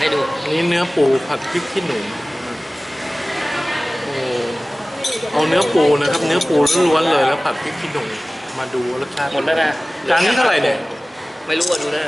ให้ดู อันนี้เนื้อปูผัดพริกขี้หนูโอ้เอาเนื้อปูนะครับ เนื้อปูล้วนๆเลยแล้วผัดพริกขี้หนูมาดูรสชาติหมดแล้วนะจานนี้เท่าไหร่เนี่ยไม่รู้ว่าดูนะ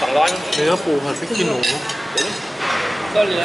สองร้อยเนื้อปูผัดพริกขี้หนูก็เหลือ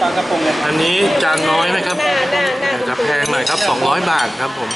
ปลากระพงเลยอันนี้จานน้อยนะครับหน้าหน้าหน้าจะแพงหน่อยครับ 200 บาทครับผม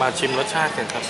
มาชิมรสชาติกันครับ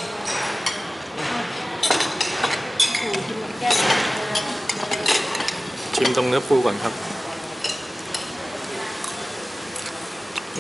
ชิมตรงเนื้อปูก่อนครับ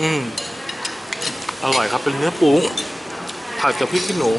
อืม อร่อยครับเป็นเนื้อปูผัดกับพริกขี้หนู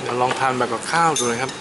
เดี๋ยวลองทานแบบกับข้าวดูนะครับ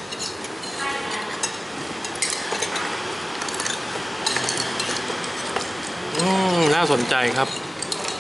อืม น่าสนใจครับ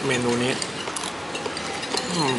เมนูนี้ อืม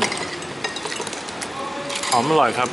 หอมอร่อยครับ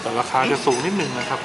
แต่ราคาจะสูงนิดนึงนะครับ